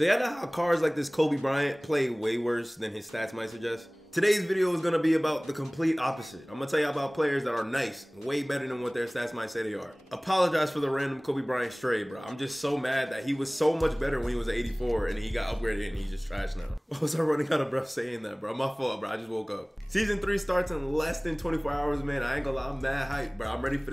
So yeah, know how cars like this Kobe Bryant play way worse than his stats might suggest? Today's video is gonna be about the complete opposite. I'm gonna tell you about players that are nice, way better than what their stats might say they are. Apologize for the random Kobe Bryant stray, bro. I'm just so mad that he was so much better when he was 84 and he got upgraded and he's just trash now. Why was I running out of breath saying that, bro? My fault, bro. I just woke up. Season three starts in less than 24 hours, man. I ain't gonna lie, I'm mad hype, bro. I'm ready for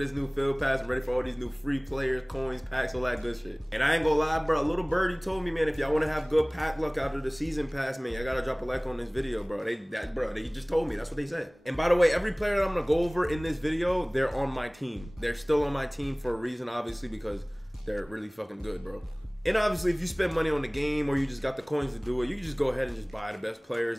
this new field pass. I'm ready for all these new free players, coins, packs, all that good shit. And I ain't gonna lie, bro. A little birdie told me, man, if y'all wanna have good pack luck out of the season pass, man, I gotta drop a like on this video, bro. They that bro, they just told me me. That's what they said. And by the way, every player that I'm gonna go over in this video, they're on my team. They're still on my team for a reason, obviously, because they're really fucking good, bro. And obviously, if you spend money on the game or you just got the coins to do it, you can just go ahead and just buy the best players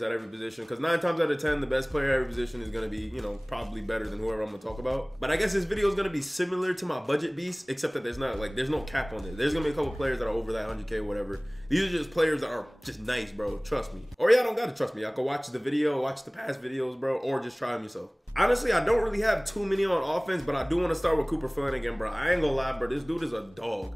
at every position. Because nine times out of ten, the best player at every position is going to be, you know, probably better than whoever I'm going to talk about. But I guess this video is going to be similar to my budget beast, except that there's not, like, there's no cap on it. There's going to be a couple players that are over that 100K or whatever. These are just players that are just nice, bro. Trust me. Or y'all don't got to trust me. I can watch the video, watch the past videos, bro, or just try them yourself. Honestly, I don't really have too many on offense, but I do want to start with Cooper Flanagan, bro. I ain't gonna lie, bro. This dude is a dog.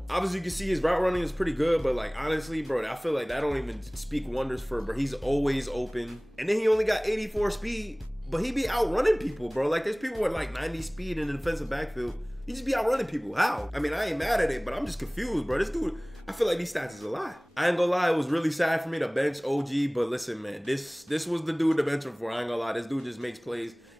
Obviously, you can see his route running is pretty good, but like honestly, bro, I feel like that don't even speak wonders for, bro. He's always open, and then he only got 84 speed, but he be outrunning people, bro. Like there's people with like 90 speed in the defensive backfield. He just be outrunning people. How? I mean, I ain't mad at it, but I'm just confused, bro. This dude, I feel like these stats is a lie. I ain't gonna lie, it was really sad for me to bench OG, but listen, man, this this was the dude to bench him for. I ain't gonna lie, this dude just makes plays.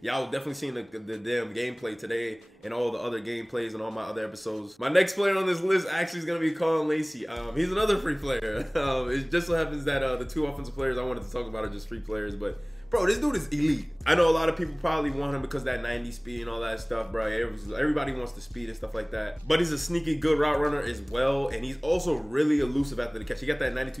Y'all definitely seen the, the damn gameplay today and all the other gameplays and all my other episodes. My next player on this list actually is gonna be Caullin Lacy. Um, he's another free player. Um, it just so happens that uh, the two offensive players I wanted to talk about are just free players, but Bro, this dude is elite. I know a lot of people probably want him because that 90 speed and all that stuff, bro. Everybody wants the speed and stuff like that. But he's a sneaky good route runner as well. And he's also really elusive after the catch. He got that 92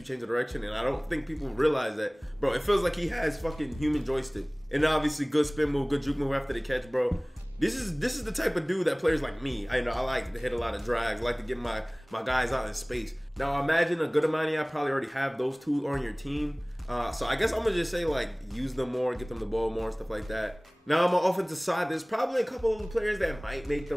change of direction. And I don't think people realize that. Bro, it feels like he has fucking human joystick. And obviously good spin move, good juke move after the catch, bro. This is this is the type of dude that players like me. I you know I like to hit a lot of drags. I like to get my my guys out in space. Now imagine a good amount of y'all probably already have those two on your team. Uh, so I guess I'm gonna just say like use them more, get them the ball more, stuff like that. Now on my offensive side, there's probably a couple of players that might make the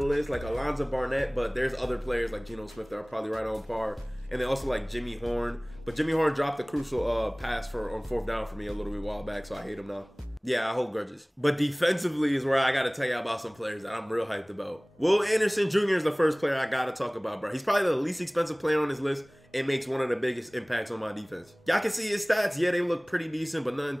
list, like Alonzo Barnett, but there's other players like Geno Smith that are probably right on par, and then also like Jimmy Horn. But Jimmy Horn dropped a crucial uh, pass for on fourth down for me a little bit while back, so I hate him now. Yeah, I hold grudges. But defensively is where I gotta tell you about some players that I'm real hyped about. Will Anderson Jr. is the first player I gotta talk about, bro. He's probably the least expensive player on this list it makes one of the biggest impacts on my defense. Y'all can see his stats. Yeah, they look pretty decent, but nothing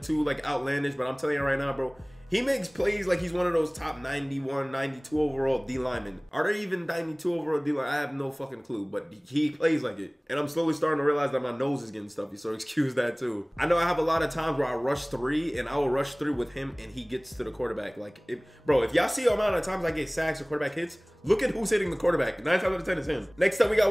too like outlandish. But I'm telling you right now, bro, he makes plays like he's one of those top 91, 92 overall D linemen. Are there even 92 overall D line? I have no fucking clue, but he plays like it. And I'm slowly starting to realize that my nose is getting stuffy, so excuse that too. I know I have a lot of times where I rush three, and I will rush three with him, and he gets to the quarterback. Like, if, bro, if y'all see the amount of times I get sacks or quarterback hits, look at who's hitting the quarterback. Nine times out of ten is him. Next up, we got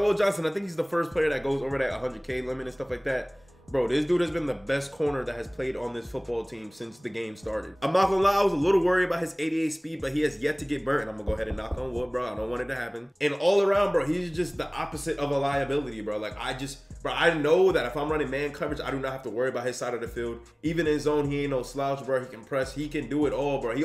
Will Johnson. I think he's the first player that goes over that 100K limit and stuff like that. Bro, this dude has been the best corner that has played on this football team since the game started. I'm not gonna lie, I was a little worried about his 88 speed, but he has yet to get burnt. And I'm gonna go ahead and knock on wood, bro. I don't want it to happen. And all around, bro, he's just the opposite of a liability, bro. Like, I just, bro, I know that if I'm running man coverage, I do not have to worry about his side of the field. Even in zone, he ain't no slouch, bro. He can press, he can do it all, bro. He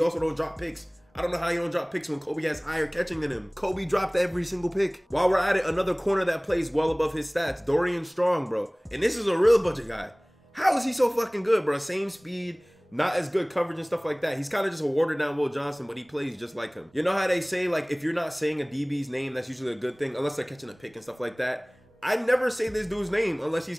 also don't drop picks. I don't know how you don't drop picks when Kobe has higher catching than him. Kobe dropped every single pick. While we're at it, another corner that plays well above his stats, Dorian Strong, bro. And this is a real budget guy. How is he so fucking good, bro? Same speed, not as good coverage and stuff like that. He's kind of just a watered down Will Johnson, but he plays just like him. You know how they say, like, if you're not saying a DB's name, that's usually a good thing, unless they're catching a pick and stuff like that. I never say this dude's name unless he's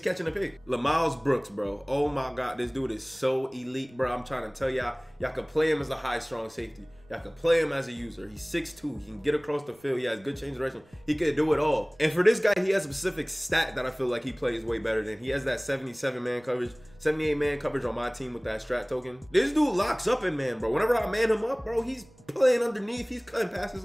catching a pick. Lamiles Brooks, bro. Oh my God, this dude is so elite, bro. I'm trying to tell y'all, y'all can play him as a high, strong safety. Y'all can play him as a user. He's 6'2". He can get across the field. He has good change direction. He can do it all. And for this guy, he has a specific stat that I feel like he plays way better than. He has that 77 man coverage, 78 man coverage on my team with that strat token. This dude locks up in man, bro. Whenever I man him up, bro, he's playing underneath. He's cutting passes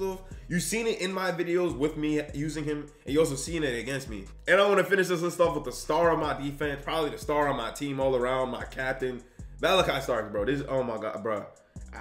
off. You've seen it in my videos with me using him, and you also seen it against me. And I want to finish this list off with the star of my defense, probably the star on my team all around, my captain, Malaki Starks, bro. This, is oh my God, bro.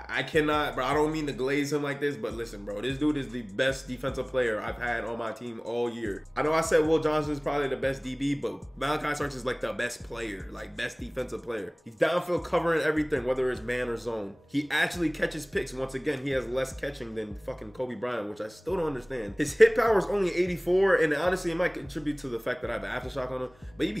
I, cannot, bro. I don't mean to glaze him like this, but listen, bro. This dude is the best defensive player I've had on my team all year. I know I said Will Johnson is probably the best DB, but Malaki Starks is like the best player, like best defensive player. He's downfield covering everything, whether it's man or zone. He actually catches picks. Once again, he has less catching than fucking Kobe Bryant, which I still don't understand. His hit power is only 84, and honestly, it might contribute to the fact that I have an aftershock on him. But he be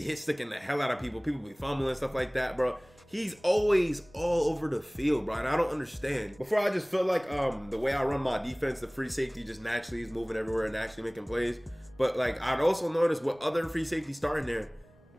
hit sticking the hell out of people. People be fumbling stuff like that, bro. He's always all over the field, bro. And I don't understand. Before I just felt like um the way I run my defense, the free safety just naturally is moving everywhere and actually making plays. But like I'd also noticed what other free safety starting there,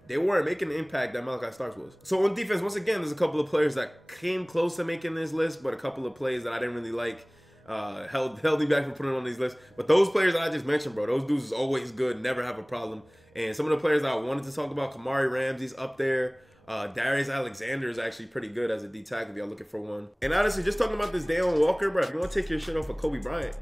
they weren't making the impact that Malaki Starks was. So on defense, once again, there's a couple of players that came close to making this list, but a couple of plays that I didn't really like. Uh, held held me back from putting on these lists. But those players that I just mentioned, bro, those dudes is always good, never have a problem. And some of the players I wanted to talk about, Kamari Ramsey's up there. Uh, Darius Alexander is actually pretty good as a D tackle if y'all looking for one. And honestly, just talking about this Dale Walker, bro, if you want to take your shit off of Kobe Bryant,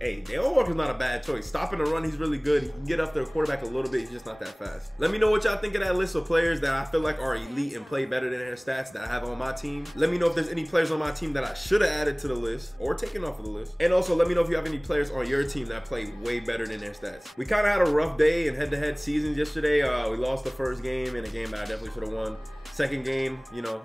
hey, Dale Walker's not a bad choice. Stopping the run, he's really good. He can get up there quarterback a little bit. He's just not that fast. Let me know what y'all think of that list of players that I feel like are elite and play better than their stats that I have on my team. Let me know if there's any players on my team that I should have added to the list or taken off of the list. And also let me know if you have any players on your team that play way better than their stats. We kind of had a rough day in head-to-head -head seasons yesterday. Uh, we lost the first game in a game that I definitely should have won. Second game, you know, a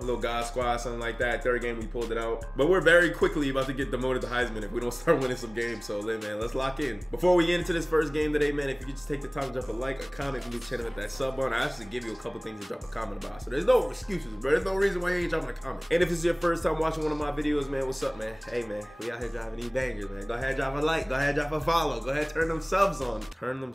little God squad, something like that. Third game, we pulled it out. But we're very quickly about to get demoted to Heisman if we don't start winning some games. So, man, let's lock in. Before we get into this first game today, man, if you could just take the time to drop a like, a comment, you channel with that sub on, I actually give you a couple things to drop a comment about. So there's no excuses, bro. There's no reason why you ain't dropping a comment. And if it's your first time watching one of my videos, man, what's up, man? Hey, man, we out here driving these bangers, man. Go ahead, drop a like. Go ahead, drop a follow. Go ahead, turn them subs on. Turn them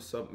sub.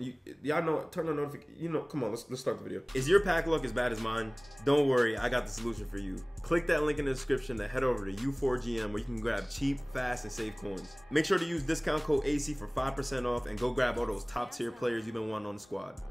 Y'all know, turn the notification. You know, come on, let's, let's start the video. Is your pack luck as bad as mine? Don't worry, I got the solution for you. Click that link in the description to head over to U4GM where you can grab cheap, fast, and safe coins. Make sure to use discount code AC for 5% off and go grab all those top tier players you've been wanting on the squad.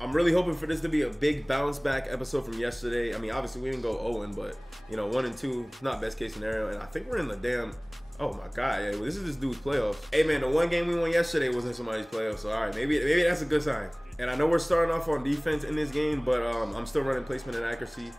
I'm really hoping for this to be a big bounce back episode from yesterday. I mean, obviously we didn't go 0 but you know, one and two, not best case scenario. And I think we're in the damn Oh my god, yeah, this is this dude's playoffs. Hey man, the one game we won yesterday was in somebody's playoffs. So all right, maybe maybe that's a good sign. And I know we're starting off on defense in this game, but um, I'm still running placement and accuracy.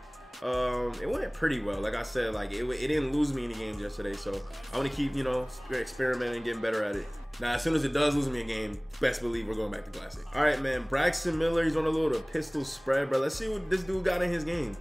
Um, it went pretty well. Like I said, like it, it didn't lose me any games yesterday. So I want to keep, you know, experimenting and getting better at it. Now, as soon as it does lose me a game, best believe we're going back to classic. All right, man. Braxton Miller, he's running a little pistol spread, bro. Let's see what this dude got in his game.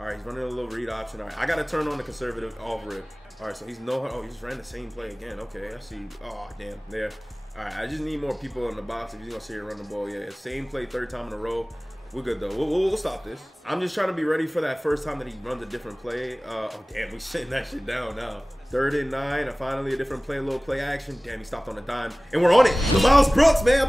All right, he's running a little read option. All right, I got to turn on the conservative off rip. All right, so he's no. Oh, he just ran the same play again. Okay, I see. Oh, damn. There. All right, I just need more people in the box if he's gonna see it run the ball. Yeah, same play, third time in a row. We're good though. We'll, we'll, we'll, stop this. I'm just trying to be ready for that first time that he runs a different play. Uh, oh damn, we sitting that shit down now. Third and nine, and finally a different play, a little play action. Damn, he stopped on a dime, and we're on it. The Miles Brooks, man, I've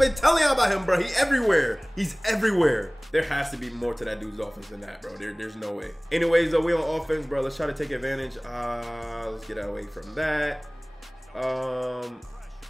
been telling y'all about him, bro. He everywhere. He's everywhere. There has to be more to that dude's offense than that, bro. There, there's no way. Anyways, though, we on offense, bro. Let's try to take advantage. Uh, let's get away from that. Um,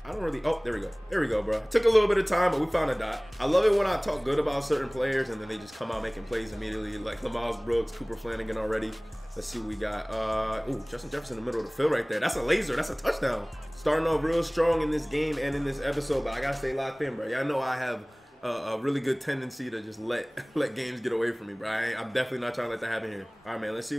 I don't really. Oh, there we go. There we go, bro. Took a little bit of time, but we found a dot. I love it when I talk good about certain players and then they just come out making plays immediately, like Lamiles Brooks, Cooper Flanagan already. Let's see what we got. Uh, ooh, Justin Jefferson in the middle of the field right there. That's a laser. That's a touchdown. Starting off real strong in this game and in this episode, but I gotta stay locked in, bro. Y'all know I have a, a, really good tendency to just let let games get away from me, bro. I am definitely not trying to let that happen here. All right, man. Let's see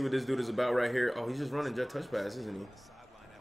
what this dude is about right here. Oh, he's just running jet touch pass, isn't he?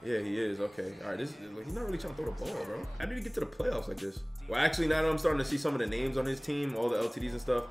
Yeah, he is. Okay. All right. This like, he's not really trying to throw the ball, bro. How did he get to the playoffs like this? Well, actually, now that I'm starting to see some of the names on his team, all the LTDs and stuff,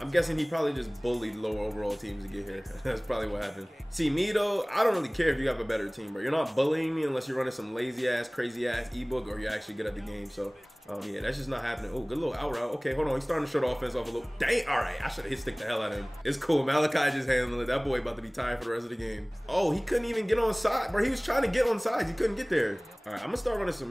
I'm guessing he probably just bullied lower overall teams to get here. That's probably what happened. See, me though, I don't really care if you have a better team, bro. You're not bullying me unless you're running some lazy ass, crazy ass ebook or you're actually good at the game. So um, yeah, that's just not happening. Oh, good little out route. Okay, hold on. He's starting to show the offense off a little. Dang. All right. I should have hit stick the hell out of him. It's cool. Malaki just handling it. That boy about to be tired for the rest of the game. Oh, he couldn't even get on side, bro. He was trying to get on sides. He couldn't get there. All right, I'm gonna start running some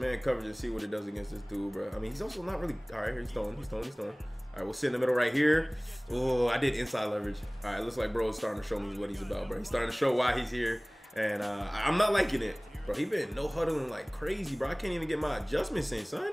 man coverage and see what it does against this dude, bro. I mean, he's also not really. All right, he's throwing. He's throwing. He's throwing. All right, we'll sit in the middle right here. Oh, I did inside leverage. All right, looks like bro is starting to show me what he's about, bro. He's starting to show why he's here, and uh, I'm not liking it, bro. He been no huddling like crazy, bro. I can't even get my adjustments in, son.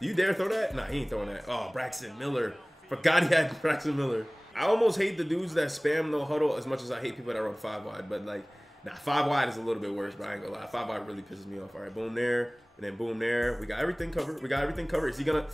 You dare throw that? Nah, he ain't throwing that. Oh, Braxton Miller. Forgot he had Braxton Miller. I almost hate the dudes that spam no huddle as much as I hate people that run five wide. But like, nah, five wide is a little bit worse. But I ain't gonna lie, five wide really pisses me off. All right, boom there, and then boom there. We got everything covered. We got everything covered. Is he gonna?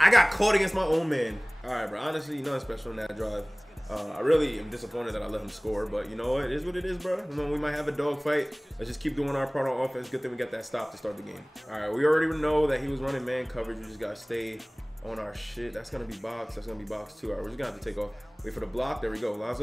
I got caught against my own man. All right, bro. Honestly, nothing special in that drive. Uh, I really am disappointed that I let him score, but you know what? It is what it is, bro. You know, we might have a dog fight. Let's just keep doing our part on offense. Good thing we got that stop to start the game. All right, we already know that he was running man coverage. We just got to stay on our shit. That's going to be box. That's going to be box too. All right, we're just going to have to take off. Wait for the block. There we go. Laza.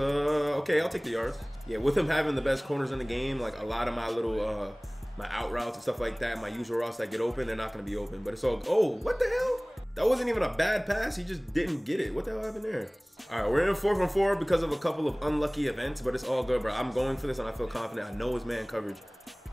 Okay, I'll take the yards. Yeah, with him having the best corners in the game, like a lot of my little, uh, my out routes and stuff like that, my usual routes that get open, they're not going to be open. But it's all, oh, what the hell? That wasn't even a bad pass. He just didn't get it. What the hell happened there? All right, we're in four from four because of a couple of unlucky events, but it's all good, bro. I'm going for this and I feel confident. I know his man coverage.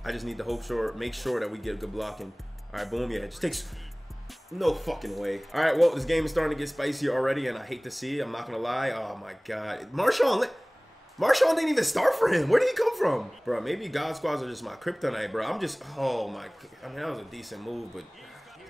I just need to hope sure, make sure that we get a good blocking. All right, boom. Yeah, it just takes no fucking way. All right, well, this game is starting to get spicy already, and I hate to see. I'm not gonna lie. Oh my god, Marshawn. Marshawn didn't even start for him. Where did he come from? Bro, maybe God Squads are just my kryptonite, bro. I'm just, oh my, I mean, that was a decent move, but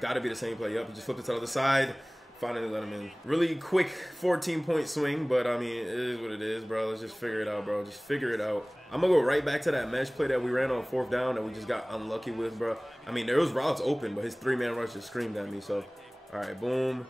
got to be the same play. He just flipped it to the other side. Finally let him in. Really quick 14 point swing, but I mean, it is what it is, bro. Let's just figure it out, bro. Just figure it out. I'm gonna go right back to that mesh play that we ran on fourth down that we just got unlucky with, bro. I mean, there was routes open, but his three man rush just screamed at me. So, all right, boom.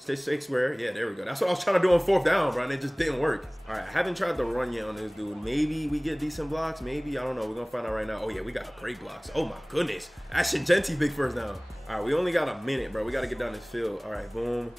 Stay, stay square. Yeah, there we go. That's what I was trying to do on fourth down, bro, and it just didn't work. All right, I haven't tried to run yet on this dude. Maybe we get decent blocks. Maybe. I don't know. We're going to find out right now. Oh, yeah, we got great blocks. Oh, my goodness. Ashton Jeanty, big first down. All right, we only got a minute, bro. We got to get down this field. All right, boom.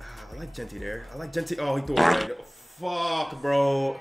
Ah, I like Jeanty there. I like Jeanty. Oh, he threw it right. Fuck, bro.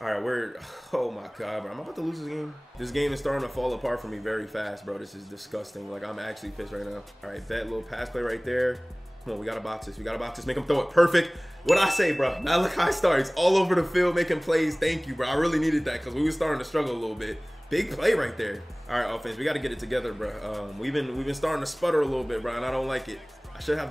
All right, we're, oh my God, bro. I'm about to lose this game. This game is starting to fall apart for me very fast, bro. This is disgusting. Like, I'm actually pissed right now. All right, that little pass play right there. Come on, we gotta box this. We gotta box this. Make him throw it perfect. What I say, bro? Malaki Starks all over the field making plays. Thank you, bro. I really needed that because we were starting to struggle a little bit. Big play right there. All right, offense. We got to get it together, bro. Um, we've been we've been starting to sputter a little bit, bro, and I don't like it. I should have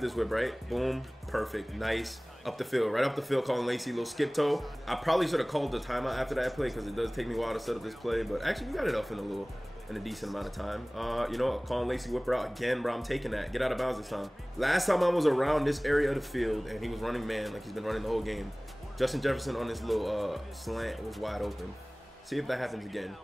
this whip, right? Boom. Perfect. Nice. Up the field. Right up the field, Caullin Lacy. Little skip toe. I probably should have called the timeout after that play because it does take me a while to set up this play. But actually, we got it up in a little in a decent amount of time. Uh, you know, Caullin Lacy Whipper out again, bro. I'm taking that. Get out of bounds this time. Last time I was around this area of the field and he was running man like he's been running the whole game. Justin Jefferson on this little uh, slant was wide open. See if that happens again.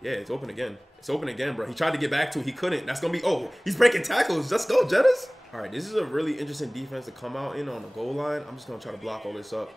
Yeah, it's open again. It's open again, bro. He tried to get back to it. He couldn't. That's going to be... Oh, he's breaking tackles. Let's go, Jettas. All right, this is a really interesting defense to come out in on the goal line. I'm just going to try to block all this up.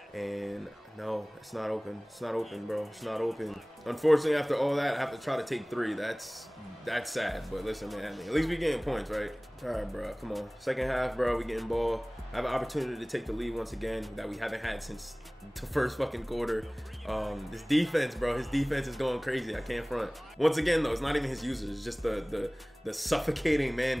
And no, it's not open. It's not open, bro. It's not open. Unfortunately, after all that, I have to try to take three. That's that's sad. But listen, man, at least we getting points, right? All right, bro. Come on. Second half, bro. We getting ball. I have an opportunity to take the lead once again that we haven't had since the first fucking quarter. Um, this defense, bro. His defense is going crazy. I can't front. Once again, though, it's not even his users. It's just the the the suffocating man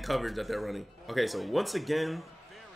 coverage that they're running. Okay, so once again,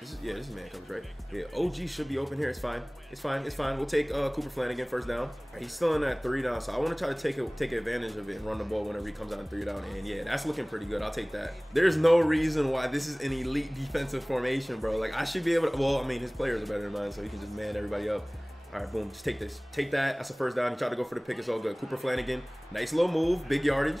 this is, yeah, this is man coverage, right? Yeah, OG should be open here. It's fine. It's fine. It's fine. We'll take uh, Cooper Flanagan first down. He's still in that three down, so I want to try to take take advantage of it and run the ball whenever he comes out in three down. And yeah, that's looking pretty good. I'll take that. There's no reason why this is an elite defensive formation, bro. Like I should be able to. Well, I mean, his players are better than mine, so he can just man everybody up. All right, boom. Just take this. Take that. That's a first down. He tried to go for the pick. It's all good. Cooper Flanagan. Nice little move. Big yardage.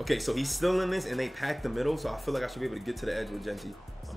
Okay, so he's still in this, and they packed the middle, so I feel like I should be able to get to the edge with Jeanty.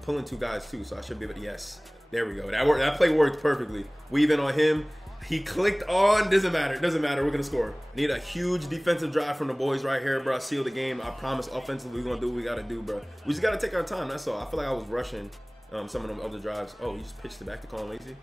Pulling two guys, too, so I should be able to... Yes. There we go. That worked. That play worked perfectly. Weaving on him. He clicked on. Doesn't matter. Doesn't matter. We're to score. Need a huge defensive drive from the boys right here, bro. Seal the game. I promise offensively we're to do what we got to do, bro. We just got to take our time. That's all. I feel like I was rushing um, some of them other drives. Oh, he just pitched it back to Caullin Lacy.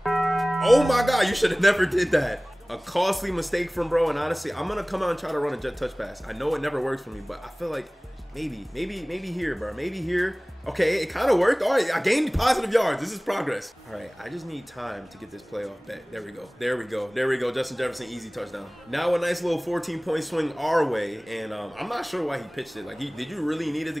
Oh, my God. You should have never did that. A costly mistake from bro. And honestly, I'm to come out and try to run a jet touch pass. I know it never works for me, but I feel like maybe, maybe, maybe here, bro. Maybe here. Okay, it kind of worked. All right, I gained positive yards. This is progress. All right, I just need time to get this playoff bet. There we go. There we go. There we go. Justin Jefferson, easy touchdown. Now a nice little 14-point swing our way, and um, I'm not sure why he pitched it. Like, he, did you really need it to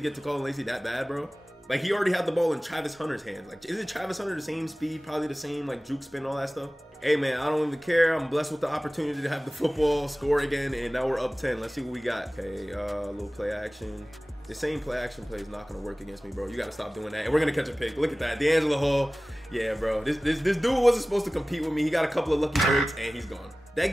get to Caullin Lacy that bad, bro? Like, he already had the ball in Travis Hunter's hands. Like, is it Travis Hunter the same speed, probably the same, like, juke spin, all that stuff? Hey, man, I don't even care. I'm blessed with the opportunity to have the football, score again, and now we're up 10. Let's see what we got. Okay, uh, little play action. The same play action play is not gonna work against me, bro. You gotta stop doing that. And we're gonna catch a pick. Look at that. DeAngelo Hall. Yeah, bro. This, this this dude wasn't supposed to compete with me. He got a couple of lucky breaks and he's gone. That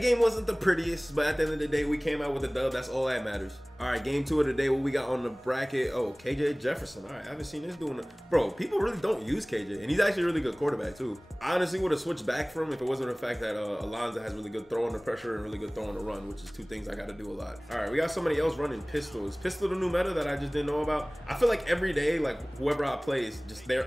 game wasn't the prettiest, but at the end of the day, we came out with a dub. That's all that matters. All right, game two of the day. What we got on the bracket? Oh, KJ Jefferson. All right, I haven't seen this doing. A, bro, people really don't use KJ, and he's actually a really good quarterback too. I honestly would have switched back from if it wasn't the fact that uh, Alonzo has really good throw under pressure and really good throw on the run, which is two things I got to do a lot. All right, we got somebody else running pistols. Pistol, the new meta that I just didn't know about. I feel like every day, like whoever I play is just they're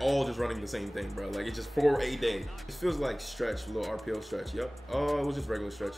all just running the same thing, bro. Like it's just for a day. It feels like stretch, little RPO stretch. Yep. Oh, it was just regular stretch.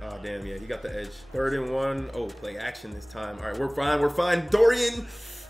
Oh, damn, yeah, he got the edge. Third and one. Oh, play action this time. All right, we're fine, we're fine. Dorian.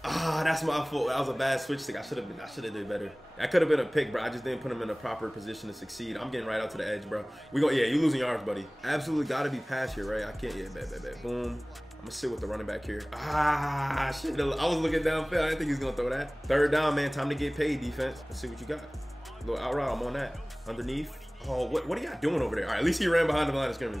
Ah, that's my fault. That was a bad switch stick. I should have been. I should have did better. That could have been a pick, bro. I just didn't put him in a proper position to succeed. I'm getting right out to the edge, bro. We go. Yeah, you losing yards, buddy. Absolutely got to be past here, right? I can't. Yeah, bad, bad, bad. Boom. I'm gonna sit with the running back here. Ah, shit. I was looking downfield. I didn't think he's gonna throw that. Third down, man. Time to get paid, defense. Let's see what you got. A little out route. I'm on that. Underneath. Oh, what, what are y'all doing over there? All right, at least he ran behind the line of scrimmage.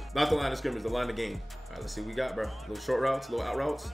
Not the line of scrimmage, the line of game. All right, let's see what we got, bro. Little short routes, little out routes.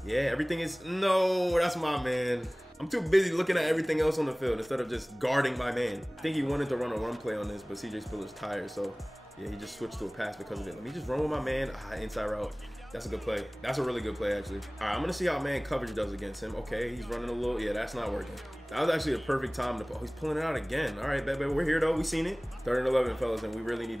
Yeah, everything is... No, that's my man. I'm too busy looking at everything else on the field instead of just guarding my man. I think he wanted to run a run play on this, but CJ Spiller's tired, so yeah, he just switched to a pass because of it. Let me just run with my man. Ah, inside route. That's a good play. That's a really good play, actually. All right, I'm going to see how man coverage does against him. Okay, he's running a little. Yeah, that's not working. That was actually a perfect time to. Oh, he's pulling it out again. All right, baby, we're here though. We seen it. Third and 11, fellas, and we really need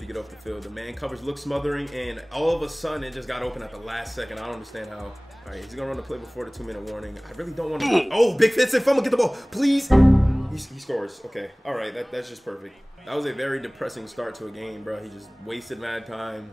to get off the field. The man coverage looks smothering, and all of a sudden it just got open at the last second. I don't understand how. All right, he's gonna run the play before the two-minute warning. I really don't want to. Oh, big I'm gonna get the ball, please. He, he scores. Okay, all right, that, that's just perfect. That was a very depressing start to a game, bro. He just wasted mad time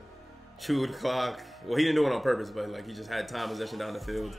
chewed clock. Well, he didn't do it on purpose, but like he just had time possession down the field.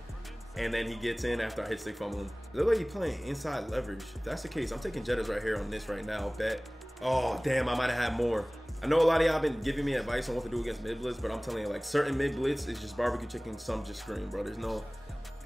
And then he gets in after I hit stick fumble him. Look like he's playing inside leverage. If that's the case, I'm taking Jettas right here on this right now. Bet. Oh, damn, I might have had more. I know a lot of y'all been giving me advice on what to do against mid blitz, but I'm telling you, like certain mid blitz is just barbecue chicken, some just scream, bro. There's no,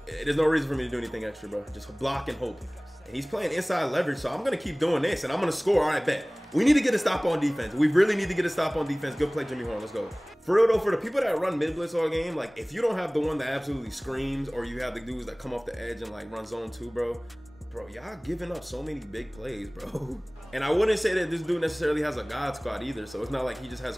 there's no reason for me to do anything extra, bro. Just block and hope. And he's playing inside leverage, so I'm gonna keep doing this, and I'm gonna score. All right, bet. We need to get a stop on defense. We really need to get a stop on defense. Good play, Jimmy Horn. Let's go. For real though, for the people that run mid blitz all game, like if you don't have the one that absolutely screams, or you have the dudes that come off the edge and like run zone two, bro, bro, y'all giving up so many big plays, bro. And I wouldn't say that this dude necessarily has a god squad either. So it's not like he just has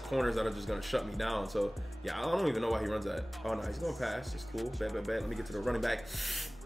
corners that are just gonna shut me down. So yeah, I don't even know why he runs that. Oh no, he's gonna pass. It's cool. Bad, bad, bad. Let me get to the running back.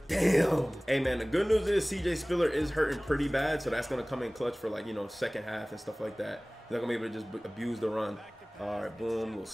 Damn. Hey man, the good news is CJ Spiller is hurting pretty bad, so that's gonna come in clutch for like you know second half and stuff like that. He's not gonna be able to just abuse the run. All right, boom.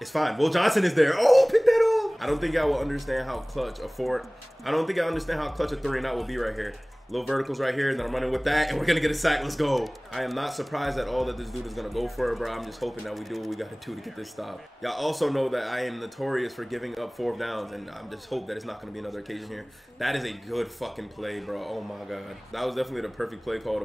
It's fine. Will Johnson is there. Oh, pick that off. I don't think I will understand how clutch a four. I don't think I understand how clutch a three and out will be right here. Little verticals right here, and then I'm running with that, and we're gonna get a sack. Let's go. I am not surprised at all that this dude is gonna go for it, bro. I'm just hoping that we do what we gotta do to get this stop. Y'all also know that I am notorious for giving up fourth downs, and I'm just hope that it's not gonna be another occasion here. That is a good fucking play, bro. Oh my god. That was definitely the perfect play call to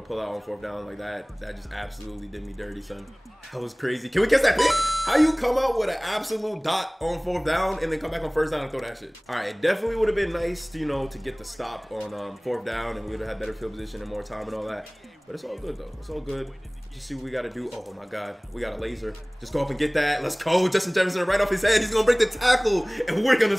pull out on fourth down like that. That just absolutely did me dirty, son. That was crazy. Can we catch that pick? How you come out with an absolute dot on fourth down and then come back on first down and throw that shit? All right, it definitely would have been nice, you know, to get the stop on um, fourth down and we would have had better field position and more time and all that. But it's all good though. It's all good. Just see what we got to do. Oh my God, we got a laser. Just go up and get that. Let's go. Justin Jefferson right off his head. He's gonna break the tackle and we're gonna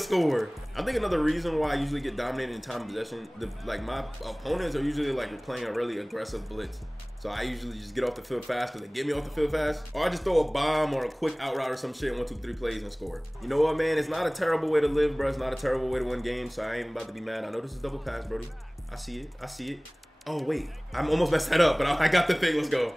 score. I think another reason why I usually get dominated in time possession, the, like my opponents are usually like playing a really aggressive blitz. So I usually just get off the field fast because they get me off the field fast. Or I just throw a bomb or a quick out route or some shit, one, two, three plays and score. You know what, man? It's not a terrible way to live, bro. It's not a terrible way to win games. So I ain't about to be mad. I know this is double pass, Brody. I see it. I see it. Oh, wait. I'm almost messed that up, but I got the thing. Let's go.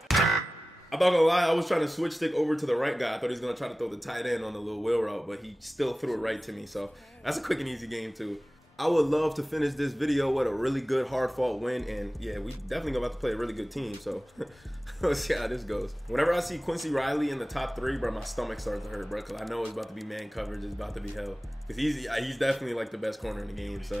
I'm not gonna lie, I was trying to switch stick over to the right guy. I thought he was gonna try to throw the tight end on the little wheel route, but he still threw it right to me. So that's a quick and easy game too. I would love to finish this video with a really good hard fought win. And yeah, we definitely about to play a really good team. So let's see how this goes. Whenever I see Quincy Riley in the top three, bro, my stomach starts to hurt, bro. Cause I know it's about to be man coverage. It's about to be hell. Cause he's uh, he's definitely like the best corner in the game, son.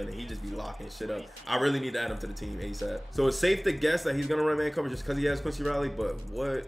And he just be locking shit up. I really need to add him to the team ASAP. So it's safe to guess that he's gonna run man coverage just cause he has Quincy Riley. But what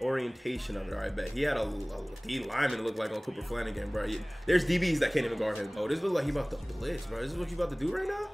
orientation of it. All right, bet he had a, a D lineman look like on Cooper Flanagan, bro. There's DBs that can't even guard him. Oh, this looks like he about to blitz, bro. Is This is what you about to do right now.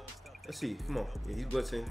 Let's see. Come on. Yeah, he's blitzing.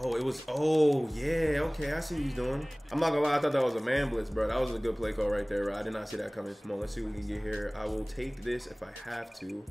Oh, it was. Oh, yeah. Okay, I see what he's doing. I'm not gonna lie. I thought that was a man blitz, bro. That was a good play call right there. Bro. I did not see that coming. Come on, let's see what we can get here. I will take this if I have to.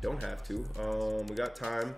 Don't have to. Um, we got time.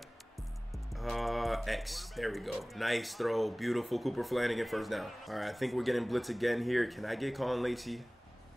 Uh, X. There we go. Nice throw. Beautiful. Cooper Flanagan first down. All right, I think we're getting blitz again here. Can I get Caullin Lacy?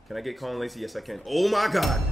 Can I get Caullin Lacy? Yes, I can. Oh my God.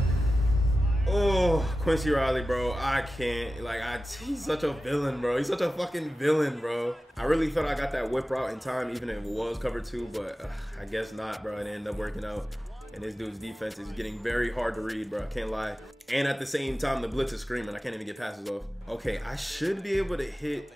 Oh, Quincy Riley, bro. I can't. Like, I, he's such a villain, bro. He's such a fucking villain, bro. I really thought I got that whip route in time, even if it was cover two, but uh, I guess not, bro. It ended up working out. And this dude's defense is getting very hard to read, bro. I can't lie. And at the same time, the blitz is screaming. I can't even get passes off. Okay, I should be able to hit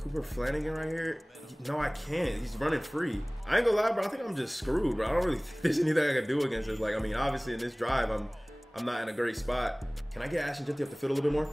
Cooper Flanagan right here. No, I can't. He's running free. I ain't gonna lie, bro. I think I'm just screwed, bro. I don't really think there's anything I can do against this. Like, I mean, obviously in this drive, I'm I'm not in a great spot. Can I get Ashton Jeanty up the field a little bit more?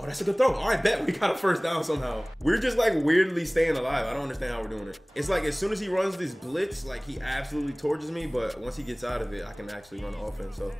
Oh, that's a good throw. All right, bet we got a first down somehow. We're just like weirdly staying alive. I don't understand how we're doing it. It's like as soon as he runs this blitz, like he absolutely torches me. But once he gets out of it, I can actually run offense. So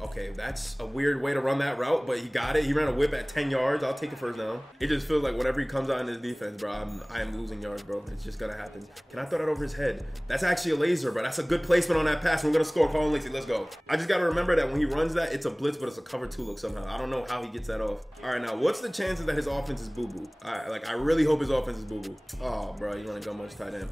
Okay, that's a weird way to run that route, but he got it. He ran a whip at 10 yards. I'll take it first down. It just feels like whenever he comes out in his defense, bro, I'm, I am losing yards, bro. It's just gonna happen. Can I throw that over his head? That's actually a laser, bro. That's a good placement on that pass. We're gonna score. Caullin Lacy, let's go. I just gotta remember that when he runs that, it's a blitz, but it's a cover two look somehow. I don't know how he gets that off. All right, now what's the chances that his offense is boo-boo? like I really hope his offense is boo-boo. Oh, bro, you wanna go much tight end.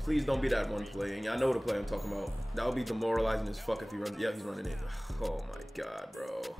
Please don't be that one play. And y'all know the play I'm talking about. That would be demoralizing as fuck if he runs. Yeah, he's running it. Oh my God, bro.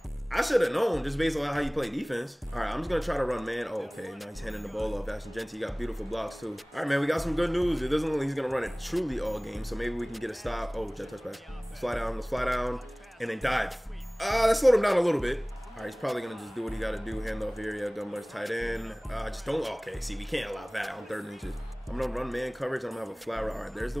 I should have known just based on how you play defense. All right, I'm just gonna try to run man. Oh, okay, now he's handing the ball off. Ashton Jeanty got beautiful blocks too. All right, man, we got some good news. It doesn't look like he's gonna run it truly all game, so maybe we can get a stop. Oh, jet touch pass. Let's fly down. Let's fly down, and then dive. Uh, that slowed him down a little bit. All right, he's probably gonna just do what he gotta do. Hand off here. Yeah, gun much tight end. Uh, just don't. Okay, see, we can't allow that on third inches. I'm gonna run man coverage. I'm gonna have a flower. All right, there's the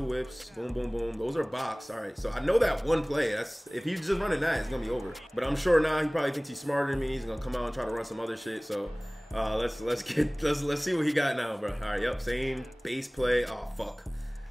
whips. Boom, boom, boom. Those are box. All right, so I know that one play. That's if he's just running that, it's gonna be over. But I'm sure now he probably thinks he's smarter than me. He's gonna come out and try to run some other shit. So uh, let's let's get let's let's see what he got now, bro. All right, yep, same base play. Oh fuck.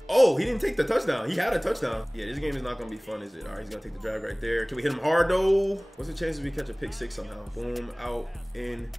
Oh, he didn't take the touchdown. He had a touchdown. Yeah, this game is not gonna be fun, is it? All right, he's gonna take the drive right there. Can we hit him hard though? What's the chances we catch a pick six somehow? Boom, out, in.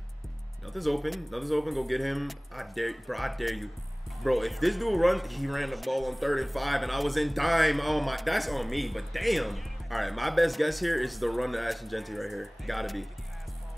Nothing's open. Nothing's open. Go get him. I dare, bro. I dare you. Bro, if this dude runs, he ran the ball on third and five, and I was in dime. Oh my, that's on me. But damn. All right, my best guess here is the run to Ashton Jeanty right here. Gotta be.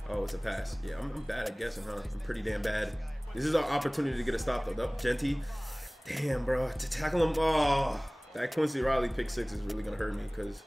Oh, it's a pass. Yeah, I'm, I'm, bad at guessing, huh? I'm pretty damn bad. This is our opportunity to get a stop though. Up, Jeanty. Damn, bro. To tackle him. Oh, that Quincy Riley pick six is really gonna hurt me because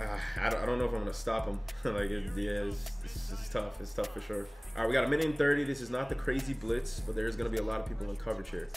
uh, I, don't, I don't know if I'm gonna stop him. like, it, yeah, it's, it's, it's tough. It's tough for sure. All right, we got a minute and 30. This is not the crazy blitz, but there's going to be a lot of people in coverage here.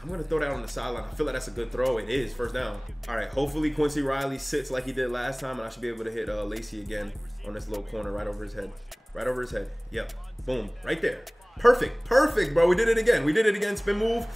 I'm going to throw that on the sideline. I feel like that's a good throw. It is. First down. All right, hopefully Quincy Riley sits like he did last time, and I should be able to hit uh, Lacy again on this little corner right over his head. Right over his head. Yep. Boom. Right there. Perfect. Perfect, bro. We did it again. We did it again. Spin move.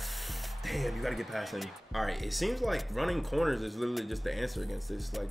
Damn, you got to get past him. All right, it seems like running corners is literally just the answer against this. Like,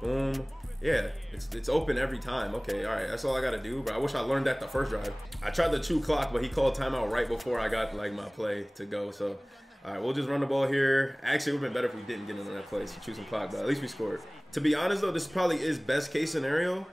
boom, yeah, it's it's open every time. Okay, all right, that's all I gotta do. But I wish I learned that the first drive. I tried the two clock, but he called timeout right before I got like my play to go. So, all right, we'll just run the ball here. Actually, it would have been better if we didn't get into that place. So choose some clock, but at least we scored. To be honest though, this probably is best case scenario.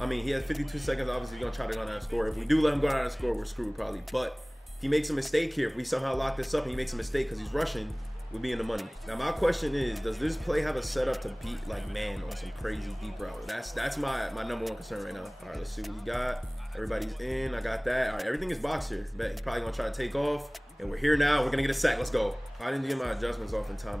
I mean, he has 52 seconds. Obviously, he's gonna try to go out and score. If we do let him go out and score, we're screwed probably. But he makes a mistake here, if we somehow lock this up and he makes a mistake because he's rushing, would be in the money. Now my question is, does this play have a setup to beat like man on some crazy deep route? That's that's my my number one concern right now. All right, let's see what we got. Everybody's in. I got that. All right, everything is box here. Bet he's probably gonna try to take off. And we're here now. We're gonna get a sack. Let's go. I didn't get my adjustments off in time,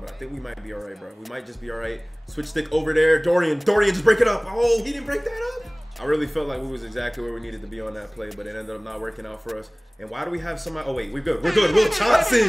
but I think we might be all right, bro. We might just be all right. Switch stick over there. Dorian. Dorian, just break it up. Oh, he didn't break that up. I really felt like we was exactly where we needed to be on that play, but it ended up not working out for us. And why do we have somebody? Oh wait, we're good. We're good. Will Johnson,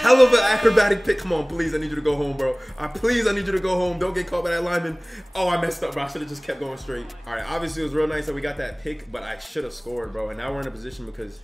hell of an acrobatic pick. Come on, please. I need you to go home, bro. I please, I need you to go home. Don't get caught by that lineman. Oh, I messed up, bro. I should have just kept going straight. All right. Obviously, it was real nice that we got that pick, but I should have scored, bro. And now we're in a position because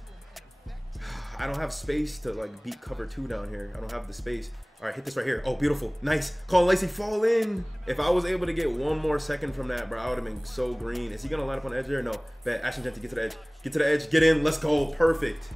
I don't have space to like beat cover two down here. I don't have the space. All right, hit this right here. Oh, beautiful. Nice. Caullin Lacy fall in. If I was able to get one more second from that, bro, I would have been so green. Is he going to line up on the edge there? No. Bet. Ashton Jeanty, get to the edge. Get to the edge. Get in. Let's go. Perfect.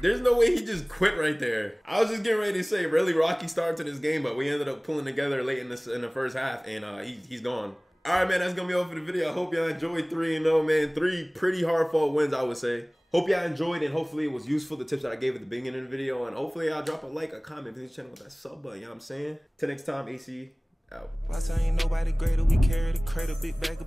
There's no way he just quit right there. I was just getting ready to say, really rocky start to this game, but we ended up pulling together late in, this, in the first half, and uh, he, he's gone. All right, man, that's going to be all for the video. I hope y'all enjoyed 3-0, man. Three pretty hard fought wins, I would say. Hope y'all enjoyed and hopefully it was useful, the tips that I gave at the beginning of the video. And hopefully y'all drop a like, a comment, the channel with that sub button, you know what I'm saying? Till next time, AC out. Why ain't nobody greater? We carry the crate, a big bag of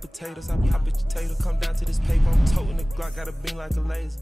potatoes. I pop a potato, come down to this paper. I'm toting the Glock, got a beam like a laser.